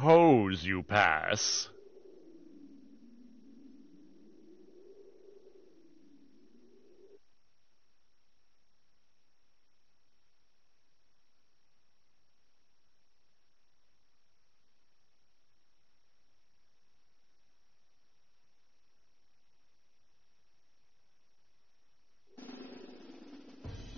suppose you pass.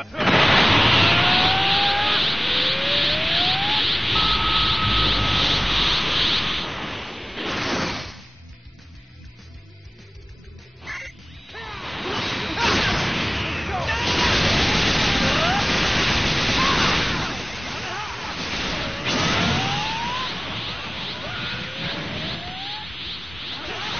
America.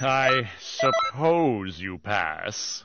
I suppose you pass.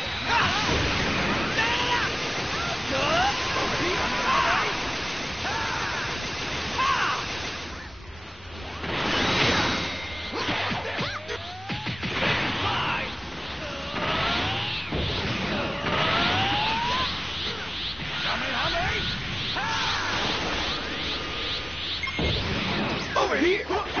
起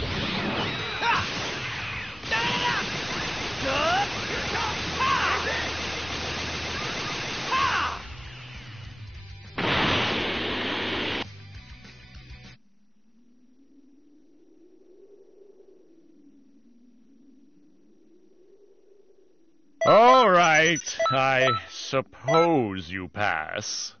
you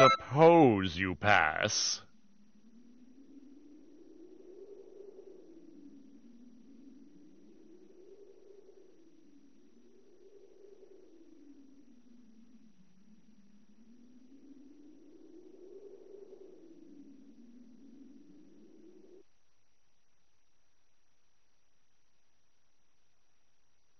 suppose you pass.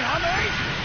Halley!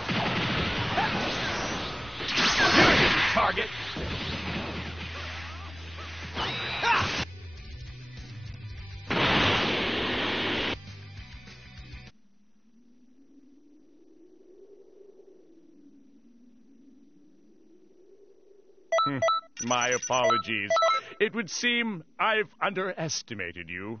My apologies. It would seem I've underestimated you.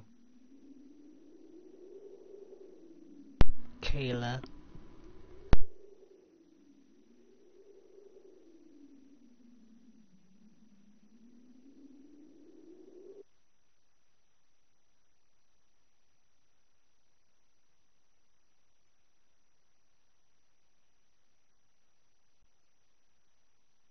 Kayla.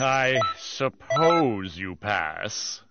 I suppose you pass.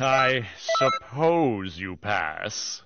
I suppose you pass.